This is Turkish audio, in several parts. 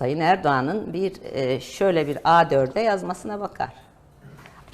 Sayın Erdoğan'ın bir e, şöyle bir A4'e yazmasına bakar.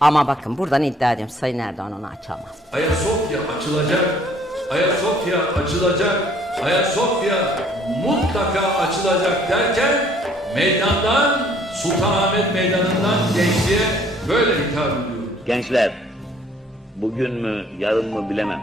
Ama bakın buradan iddia ediyorum Sayın Erdoğan onu açamaz. Ayasofya açılacak. Ayasofya açılacak. Ayasofya mutlaka açılacak derken meydandan Sultanahmet Meydanı'ndan gençliğe böyle hitap ediyor. Gençler, bugün mü, yarın mı bilemem.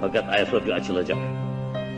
Fakat Ayasofya açılacak.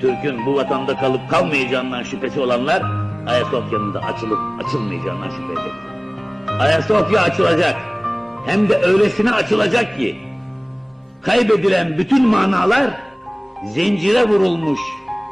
Türk'ün bu vatanda kalıp kalmayacağından şüphesi olanlar, Ayasofya'nın da açılıp açılmayacağından şüphe edecekler. Ayasofya açılacak. Hem de öylesine açılacak ki, kaybedilen bütün manalar, zincire vurulmuş,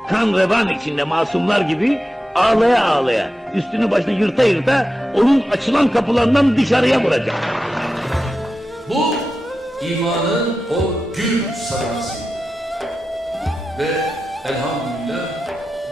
kan revan içinde masumlar gibi ağlaya ağlaya, üstünü başını yırta yırta, onun açılan kapılarından dışarıya vuracak. Bu imanın o gül sadası. Ve elhamdülillah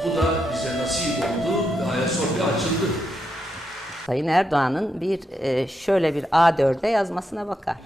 bu da bize nasip oldu açıldı. Sayın Erdoğan'ın bir e, şöyle bir A4'e yazmasına bakar.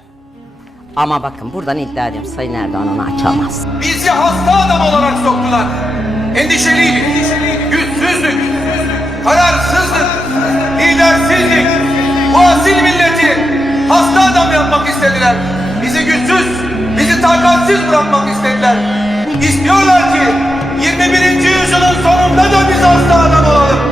Ama bakın buradan iddia ediyorum Sayın Erdoğan onu açamaz. Bizi hasta adam olarak soktular. Endişeliydik, güçsüzdük, kararsızdık, lidersizdik. Bu asil milleti hasta adam yapmak istediler. Bizi güçsüz, bizi takatsiz bırakmak istediler.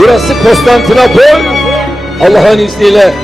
Burası Konstantinopol Allah'ın izniyle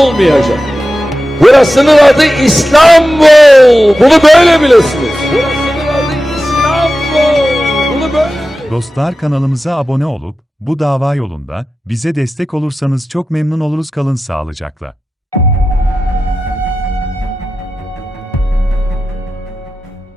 olmayacak. Burasının adı İstanbul. Bunu böyle bilesiniz. Dostlar kanalımıza abone olup bu dava yolunda bize destek olursanız çok memnun oluruz kalın sağlıcakla.